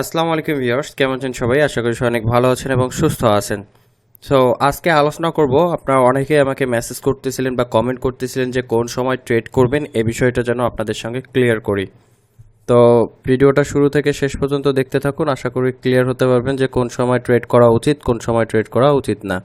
আসসালামু আলাইকুম ভিউয়ার্স, কেমন আছেন সবাই? আশা করি অনেক ভালো আছেন এবং সুস্থ আছেন। সো আজকে আলোচনা করব, আপনারা অনেকেই আমাকে মেসেজ করতেছিলেন বা কমেন্ট করতেছিলেন যে কোন সময় ট্রেড করবেন এই বিষয়টা যেন আপনাদের সঙ্গে ক্লিয়ার করি। তো ভিডিওটা শুরু থেকে শেষ পর্যন্ত দেখতে থাকুন, আশা করি ক্লিয়ার হতে পারবেন যে কোন সময় ট্রেড করা উচিত, কোন সময় ট্রেড করা উচিত না।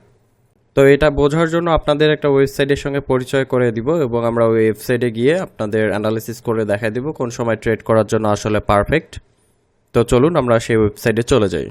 তো এটা বোঝার জন্য আপনাদের একটা ওয়েবসাইটের সঙ্গে পরিচয় করে দিব এবং আমরা ওই ওয়েবসাইটে গিয়ে আপনাদের অ্যানালিসিস করে দেখাই দিব কোন সময় ট্রেড করার জন্য আসলে পারফেক্ট তো চলুন আমরা সেই ওয়েবসাইটে চলে যাই।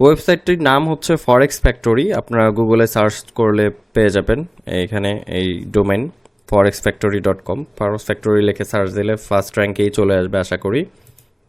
ওয়েবসাইটটির নাম হচ্ছে ফরেক্স ফ্যাক্টরি আপনারা গুগলে সার্চ করলে পেয়ে যাবেন। এইখানে এই domain forex factory dot com forex factory লিখে সার্চ দিলে ফার্স্ট র্যাঙ্কেই চলে আসবে, আশা করি।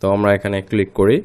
তো আমরা এখানে ক্লিক করি।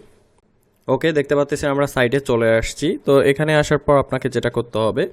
ওকে দেখতে পাচ্ছেন আমরা সাইটে চলে আসছি। তো এখানে আসার পর আপনাকে যেটা করতে হবে,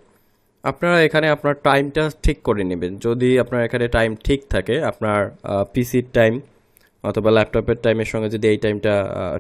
আপনারা এখানে আপনার টাইমটা ঠিক করে নেবেন। যদি আপনার এখানে টাইম ঠিক থাকে, আপনার পিসির টাইম অথবা ল্যাপটপের টাইমের সঙ্গে যদি এই টাইমটা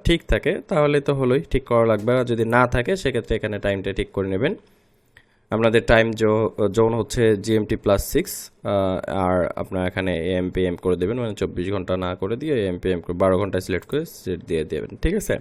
ঠিক থাকে, তাহলে তো হলোই, ঠিক করা লাগবে। আর যদি না থাকে, সেক্ষেত্রে এখানে টাইমটা ঠিক করে নেবেন। আপনাদের টাইম জোন হচ্ছে জিএমটি প্লাস সিক্স আর আপনার এখানে এম পি এম করে দেবেন মানে চব্বিশ ঘণ্টা না করে দিয়ে এম পি এম করে, বারো ঘণ্টা সিলেক্ট করে সেট দিয়ে দেবেন, ঠিক আছে?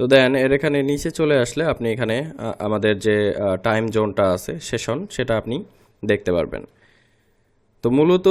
তো দেন এর এখানে নিচে চলে আসলে আপনি এখানে আমাদের যে টাইম জোনটা আছে সেশন সেটা আপনি দেখতে পারবেন। তো মূলত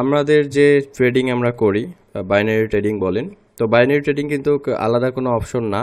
আমাদের যে ট্রেডিং আমরা করি বাইনারি ট্রেডিং বলেন। তো বাইনারি ট্রেডিং কিন্তু আলাদা কোনো অপশন না।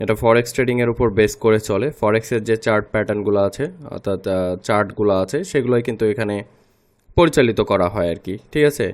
এটা ফরেক্স ট্রেডিংয়ের উপর বেস করে চলে। ফরেক্সের যে চার্ট প্যাটার্নগুলো আছে, অর্থাৎ চার্টগুলো আছে, সেগুলোই কিন্তু এখানে পরিচালিত করা হয় আর কি। ঠিক আছে?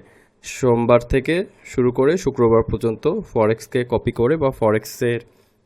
সোমবার থেকে শুরু করে শুক্রবার পর্যন্ত ফরেক্সকে কপি করে বা ফরেক্সের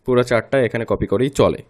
পুরো চার্টটা এখানে কপি করেই চলে।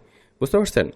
বুঝতে পারছেন?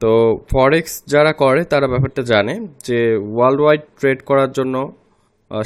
তো ফরেক্স যারা করে, তারা ব্যাপারটা জানে যে ওয়ার্ল্ড ওয়াইড ট্রেড করার জন্য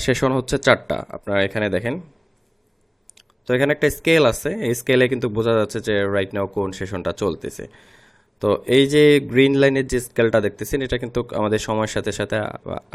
সেশন হচ্ছে চারটা। আপনারা এখানে দেখেন। তো এখানে একটা স্কেল আছে। এই স্কেলে কিন্তু বোঝা যাচ্ছে যে রাইট নাও কোন সেশনটা চলতেছে। তো এই যে গ্রিন লাইনের যে স্কেলটা দেখতেছেন, এটা কিন্তু আমাদের সময়ের সাথে সাথে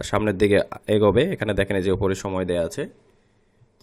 সামনের দিকে এগোবে। এখানে দেখেন যে উপরে সময় দেওয়া আছে।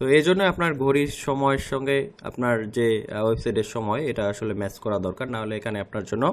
তো এই জন্য আপনার ঘড়ির সময়ের সঙ্গে আপনার যে ওয়েবসাইটের সময়, এটা আসলে ম্যাচ করা দরকার। না হলে এখানে আপনার জন্য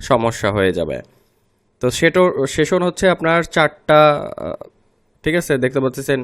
সমস্যা হয়ে যাবে। তো সেটো, সেশন হচ্ছে আপনার চারটা ঠিক আছে, দেখতে পাচ্ছেন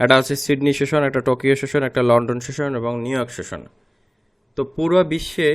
একটা হচ্ছে সিডনি সেশন, একটা টোকিও সেশন, একটা লন্ডন সেশন এবং নিউ ইয়র্ক সেশন। তো পুরো বিশ্বে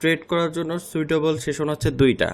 ট্রেড করার জন্য সুইটেবল সেশন হচ্ছে দুইটা।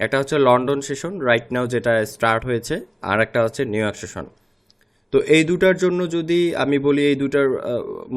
একটা হচ্ছে লন্ডন সেশন রাইট নাও যেটা স্টার্ট হয়েছে, আর একটা হচ্ছে নিউ ইয়র্ক সেশন। তো এই দুটার জন্য যদি আমি বলি এই দুটার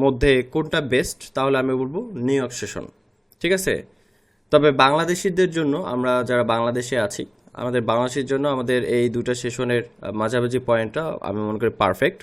মধ্যে কোনটা বেস্ট তাহলে আমি বলব নিউ ইয়র্ক সেশন। ঠিক আছে? তবে বাংলাদেশিদের জন্য আমরা যারা বাংলাদেশে আছি আমাদের বাংলাদেশের জন্য আমাদের এই দুটা সেশনের মাঝামাঝি পয়েন্টটা আমি মনে করি পারফেক্ট।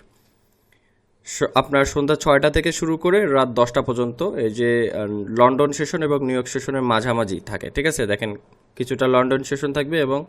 আপনার সন্ধ্যা ছয়টা থেকে শুরু করে রাত দশটা পর্যন্ত এই যে লন্ডন সেশন এবং নিউ ইয়র্ক সেশনের মাঝামাঝি থাকে, ঠিক আছে? দেখেন কিছুটা লন্ডন সেশন থাকবে এবং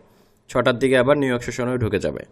ছটার দিকে আবার নিউ ইয়র্ক সেশনেও ঢুকে যাবে।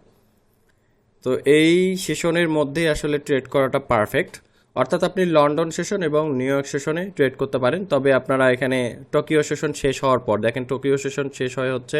তো এই সেশনের মধ্যে আসলে ট্রেড করাটা পারফেক্ট। অর্থাৎ আপনি লন্ডন সেশন এবং নিউ ইয়র্ক সেশনে ট্রেড করতে পারেন, তবে আপনারা এখানে টোকিও সেশন শেষ হওয়ার পর, দেখেন টোকিও সেশন শেষ হয় হচ্ছে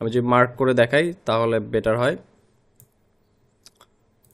আমি যদি মার্ক করে দেখাই, তাহলে বেটার হয়।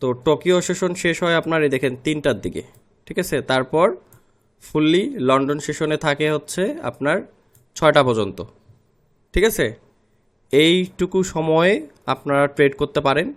তো টোকিও সেশন শেষ হয় আপনার, এই দেখেন, তিনটার দিকে, ঠিক আছে? তারপর ফুললি লন্ডন সেশনে থাকে হচ্ছে আপনার ছয়টা পর্যন্ত, ঠিক আছে? এইটুকু সময়ে আপনারা ট্রেড করতে পারেন।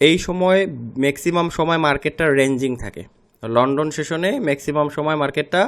এই সময় ম্যাক্সিমাম সময় মার্কেটটা রেঞ্জিং থাকে। লন্ডন সেশনে ম্যাক্সিমাম সময় মার্কেটটা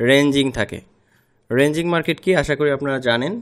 রেঞ্জিং থাকে। রেঞ্জিং মার্কেট কি? আশা করি আপনারা জানেন।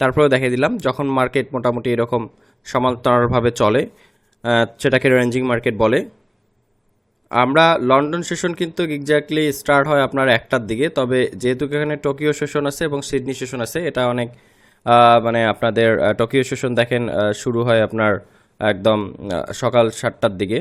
তারপরেও দেখে দিলাম, যখন মার্কেট মোটামুটি এরকম সমান্তরালভাবে চলে সেটাকে রেঞ্জিং মার্কেট বলে। আমরা লন্ডন সেশন কিন্তু এক্স্যাক্টলি স্টার্ট হয় আপনার একটার দিকে, তবে যেহেতু এখানে টোকিও সেশন আছে এবং সিডনি সেশন আছে, এটা অনেক মানে আপনাদের টোকিও সেশন দেখেন শুরু হয় আপনার একদম সকাল সাতটার দিকে,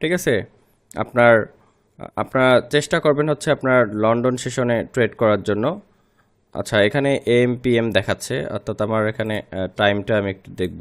ঠিক আছে? আপনার আপনারা চেষ্টা করবেন হচ্ছে আপনার লন্ডন সেশনে ট্রেড করার জন্য। আচ্ছা এখানে এম পি এম দেখাচ্ছে। অর্থাৎ আমার এখানে টাইমটা আমি একটু দেখব।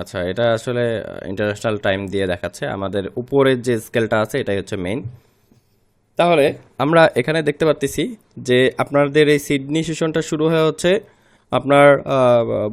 আচ্ছা এটা আসলে ইন্টারন্যাশনাল টাইম দিয়ে দেখাচ্ছে। আমাদের উপরের যে স্কেলটা আছে, এটাই হচ্ছে মেইন তাহলে, আমরা এখানে দেখতে পাচ্ছি যে আপনাদের এই সিডনি সেশনটা শুরু হয়ে হচ্ছে আপনার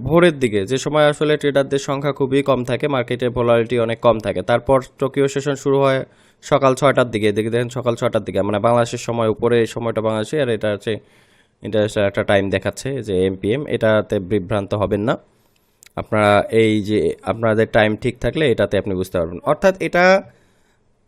ভোরের দিকে। যে সময় আসলে ট্রেডারদের সংখ্যা খুবই কম থাকে মার্কেটে ভোলারিটি অনেক কম থাকে। তারপর টোকিও সেশন শুরু হয় সকাল ছয়টার দিকে। দেখে দেখেন সকাল ছয়টার দিকে মানে বাংলাদেশের সময় উপরে এই সময়টা বাংলাদেশে, আর এটা হচ্ছে ইন্টারন্যাশনাল একটা টাইম দেখাচ্ছে যে এমপিএম এটাতে বিভ্রান্ত হবেন না। আপনারা এই যে আপনাদের টাইম ঠিক থাকলে এটাতে আপনি বুঝতে পারবেন। অর্থাৎ এটা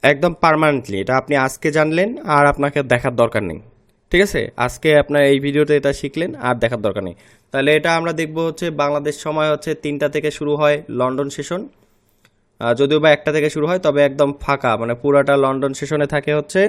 একদম পার্মানেন্টলি এটা আপনি আজকে জানলেন আর আপনাকে দেখার দরকার নেই। ঠিক আছে? আজকে আপনার এই ভিডিওতে এটা শিখলেন আর দেখার দরকার নেই। তাহলে এটা আমরা দেখব হচ্ছে বাংলাদেশ সময় হচ্ছে তিনটা থেকে শুরু হয় লন্ডন সেশন। যদিও বা একটা থেকে শুরু হয়, তবে একদম ফাঁকা মানে পুরাটা লন্ডন সেশনে থাকে হচ্ছে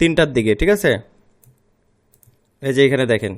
তিনটার দিকে, ঠিক আছে? এই যে এখানে দেখেন,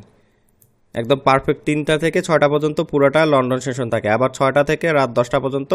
একদম পারফেক্ট তিনটা থেকে ছয়টা পর্যন্ত পুরোটা লন্ডন সেশন থাকে। আবার ছয়টা থেকে রাত দশটা পর্যন্ত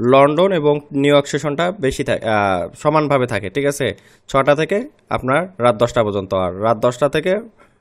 লন্ডন এবং নিউ ইয়র্ক সেশনটা বেশি থাকে সমানভাবে থাকে, ঠিক আছে? ছটা থেকে আপনার রাত দশটা পর্যন্ত, আর রাত দশটা থেকে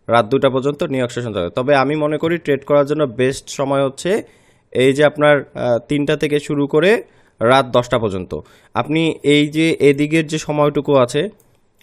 রাত দুটা পর্যন্ত ইয়র্ক সেশন থাকে তবে আমি মনে করি ট্রেড করার জন্য বেস্ট সময় হচ্ছে এই যে আপনার তিনটা থেকে শুরু করে রাত দশটা পর্যন্ত। আপনি এই যে এদিকের যে সময়টুকু আছে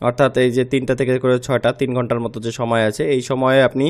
অর্থাৎ এই যে তিনটা থেকে করে ছয়টা, তিন ঘণ্টার মতো যে সময় আছে, এই সময়ে আপনি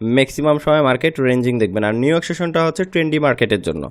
ম্যাক্সিমাম সময় মার্কেট রেঞ্জিং দেখবেন। আর নিউ ইয়র্ক সেশনটা হচ্ছে ট্রেন্ডি মার্কেটের জন্য।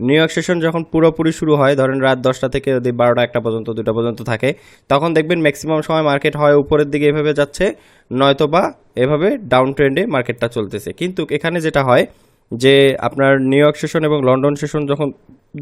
নিউ ইয়র্ক সেশন যখন পুরোপুরি শুরু হয়, ধরেন রাত দশটা থেকে যদি বারোটা, একটা পর্যন্ত, দুটা পর্যন্ত থাকে, তখন দেখবেন ম্যাক্সিমাম সময় মার্কেট হয়, উপরের দিকে এভাবে যাচ্ছে, নয়তো বা এভাবে ডাউন ট্রেন্ডে মার্কেটটা চলতেছে। কিন্তু এখানে যেটা হয় যে আপনার নিউ ইয়র্ক সেশন এবং লন্ডন সেশন যখন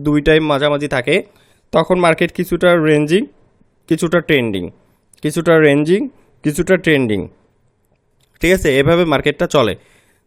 দুইটাই মাঝামাঝি থাকে, তখন মার্কেট কিছুটা রেঞ্জিং কিছুটা ট্রেন্ডিং কিছুটা রেঞ্জিং, কিছুটা ট্রেন্ডিং। ঠিক আছে? এভাবে মার্কেটটা চলে।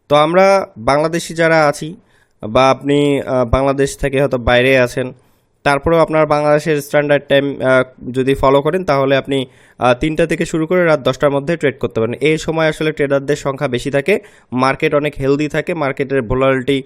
তো আমরা বাংলাদেশি যারা আছি বা আপনি বাংলাদেশ থেকে হয়তো বাইরে আছেন তারপরেও আপনার বাংলাদেশের স্ট্যান্ডার্ড টাইম যদি ফলো করেন, তাহলে আপনি তিনটা থেকে শুরু করে রাত দশটার মধ্যে ট্রেড করতে পারেন। এই সময় আসলে ট্রেডারদের সংখ্যা বেশি থাকে মার্কেট অনেক হেলদি থাকে মার্কেটের ভোলারিটি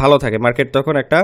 ভালো থাকে। মার্কেট তখন একটা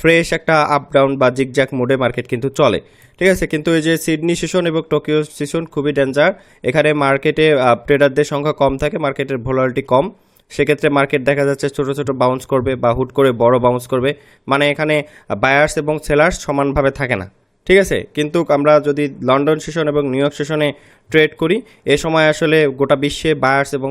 ফ্রেশ একটা আপ ডাউন বা জিগজ্যাক মোডে মার্কেট কিন্তু চলে। ঠিক আছে? কিন্তু এই যে সিডনি সেশন এবং টোকিও সেশন খুবই ডেঞ্জার এখানে মার্কেটে ট্রেডারদের সংখ্যা কম থাকে মার্কেটের ভোলারিটি কম। সেক্ষেত্রে মার্কেট দেখা যাচ্ছে ছোট ছোট বাউন্স করবে বা হুট করে বড় বাউন্স করবে। মানে এখানে বায়ার্স এবং সেলার্স সমানভাবে থাকে না। ঠিক আছে? কিন্তু আমরা যদি লন্ডন সেশন এবং নিউ ইয়র্ক সেশনে ট্রেড করি, এ সময় আসলে গোটা বিশ্বে বায়ার্স এবং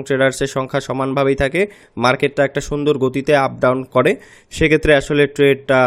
ট্রেডার্সের সংখ্যা সমানভাবেই থাকে। মার্কেটটা একটা সুন্দর গতিতে আপ ডাউন করে। সেক্ষেত্রে আসলে ট্রেডটা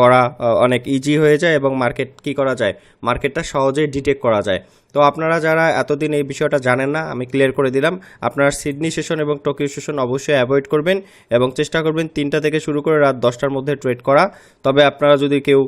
করা অনেক ইজি হয়ে যায় এবং মার্কেট কি করা যায়? মার্কেটটা সহজেই ডিটেক্ট করা যায়। তো আপনারা যারা এতদিন এই বিষয়টা জানেন না, আমি ক্লিয়ার করে দিলাম। আপনারা সিডনি সেশন এবং টোকিও সেশন অবশ্যই অ্যাভয়েড করবেন এবং চেষ্টা করবেন তিনটা থেকে শুরু করে রাত দশটার মধ্যে ট্রেড করা। তবে আপনারা যদি কেউ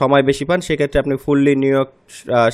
সময় বেশি পান, সেক্ষেত্রে আপনি ফুললি নিউ ইয়র্ক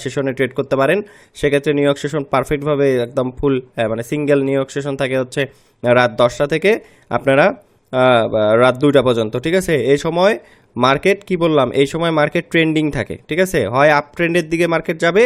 সেশনে ট্রেড করতে পারেন। সেক্ষেত্রে নিউ ইয়র্ক সেশন পারফেক্টভাবে একদম ফুল মানে সিঙ্গেল নিউ ইয়র্ক সেশন থাকে হচ্ছে রাত দশটা থেকে আপনারা রাত দুইটা পর্যন্ত, ঠিক আছে? এই সময় মার্কেট, কি বললাম, এই সময় মার্কেট ট্রেন্ডিং থাকে, ঠিক আছে? হয় আপ ট্রেন্ডের দিকে মার্কেট যাবে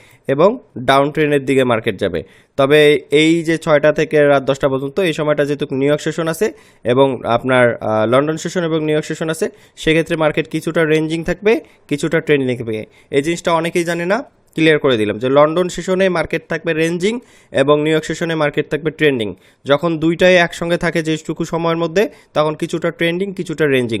এবং ডাউন ট্রেন্ডের দিকে মার্কেট যাবে। তবে এই যে ছয়টা থেকে রাত দশটা পর্যন্ত, এই সময়টা যেহেতু নিউ ইয়র্ক সেশন আছে এবং আপনার লন্ডন সেশন এবং নিউ ইয়র্ক সেশন আছে, সেক্ষেত্রে মার্কেট কিছুটা রেঞ্জিং থাকবে, কিছুটা ট্রেন্ডিং থাকবে। এই জিনিসটা অনেকেই জানে না। ক্লিয়ার করে দিলাম যে লন্ডন সেশনে মার্কেট থাকবে রেঞ্জিং এবং নিউ ইয়র্ক সেশনে মার্কেট থাকবে ট্রেন্ডিং যখন দুইটাই একসঙ্গে থাকে যেটুকু সময়ের মধ্যে, তখন কিছুটা ট্রেন্ডিং কিছুটা রেঞ্জিং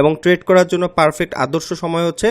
এবং ট্রেড করার জন্য পারফেক্ট আদর্শ সময় হচ্ছে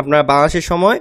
আপনার বাংলাদেশের সময়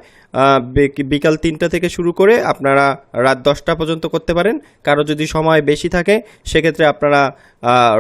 বিকাল তিনটা থেকে শুরু করে আপনারা রাত দশটা পর্যন্ত করতে পারেন। কারও যদি সময় বেশি থাকে, সেক্ষেত্রে আপনারা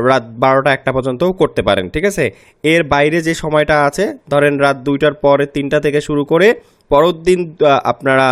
রাত বারোটা একটা পর্যন্তও করতে পারেন, ঠিক আছে? এর বাইরে যে সময়টা আছে, ধরেন রাত দুইটার পরে তিনটা থেকে শুরু করে পরের দিন আপনারা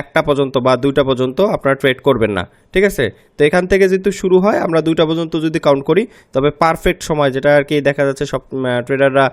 একটা পর্যন্ত বা দুইটা পর্যন্ত আপনারা ট্রেড করবেন না, ঠিক আছে? তো এখান থেকে যেহেতু শুরু হয়, আমরা দুইটা পর্যন্ত যদি কাউন্ট করি, তবে পারফেক্ট সময়, যেটা আর কি দেখা যাচ্ছে সব ট্রেডাররা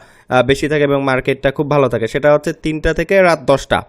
বেশি থাকে এবং মার্কেটটা খুব ভালো থাকে, সেটা হচ্ছে তিনটা থেকে রাত দশটা।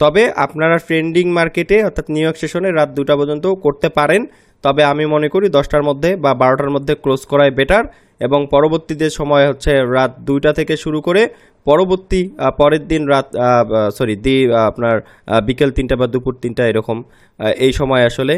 তবে আপনারা ট্রেন্ডিং মার্কেটে অর্থাৎ নিউ ইয়র্ক সেশনে রাত দুটা পর্যন্ত করতে পারেন তবে আমি মনে করি দশটার মধ্যে বা বারোটার মধ্যে ক্লোজ করাই বেটার এবং পরবর্তীতে সময় হচ্ছে রাত দুইটা থেকে শুরু করে পরবর্তী পরের দিন রাত সরি দি আপনার বিকেল তিনটা বা দুপুর তিনটা এরকম এই সময় আসলে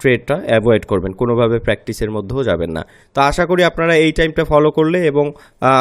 ট্রেডটা অ্যাভয়েড করবেন। কোনোভাবে প্র্যাকটিসের মধ্যেও যাবেন না। তো আশা করি আপনারা এই টাইমটা ফলো করলে এবং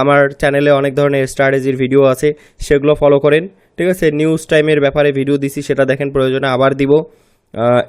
আমার চ্যানেলে অনেক ধরনের স্ট্র্যাটেজির ভিডিও আছে, সেগুলো ফলো করেন। ঠিক আছে? নিউজ টাইমের ব্যাপারে ভিডিও দিছি, সেটা দেখেন প্রয়োজনে আবার দিব।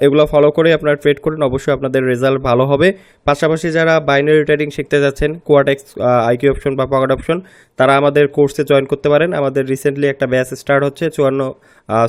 এগুলো ফলো করে আপনারা ট্রেড করুন। অবশ্যই আপনাদের রেজাল্ট ভালো হবে। পাশাপাশি যারা বাইনারি ট্রেডিং শিখতে যাচ্ছেন কোয়াটেক্স আইকিউ অপশন বা পকেট অপশন তারা আমাদের কোর্সে জয়েন করতে পারেন। আমাদের রিসেন্টলি একটা ব্যাচ স্টার্ট হচ্ছে, চুয়ান্ন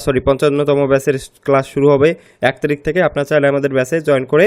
সরি পঞ্চান্নতম ব্যাচের ক্লাস শুরু হবে এক তারিখ থেকে। আপনারা চাইলে আমাদের ব্যাচে জয়েন করে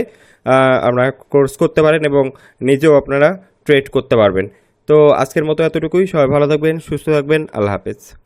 আপনারা কোর্স করতে পারেন এবং নিজেও আপনারা ট্রেড করতে পারবেন। তো আজকের মতো এতটুকুই। সবাই ভালো থাকবেন, সুস্থ থাকবেন। আল্লাহ হাফেজ।